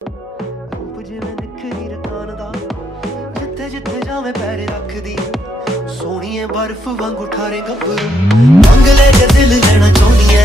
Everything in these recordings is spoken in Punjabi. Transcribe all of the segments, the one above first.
ਰੂਪ ਜਿਵੇਂ ਨਿਖਰੀ ਰਕਾਨ ਦਾ, ਜਿੱਥੇ ਜਿੱਥੇ ਜਾਵੇਂ ਪੈਰ ਰੱਖਦੀ। ਸੋਹਣੀਏ ਬਰਫ਼ ਵਾਂਗੂ ਠਾਰੇ ਗੱਭਰੂ। ਮੰਗ ਲੈ ਜੇ ਦਿਲ ਲੈਣਾ ਚਾਹੁੰਦੀ ਐ,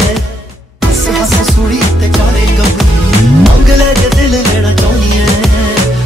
ਹੱਸ ਹੱਸ ਸੂੜੀ ਤੇ ਚਾਰੇ ਗੱਭਰੂ। ਮੰਗ ਲੈ ਜੇ ਦਿਲ ਲੈਣਾ ਚਾਹੁੰਦੀ ਐ,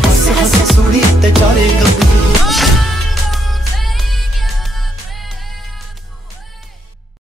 ਹੱਸ ਹੱਸ ਸੂੜੀ ਤੇ ਚਾਰੇ ਗੱਭਰੂ।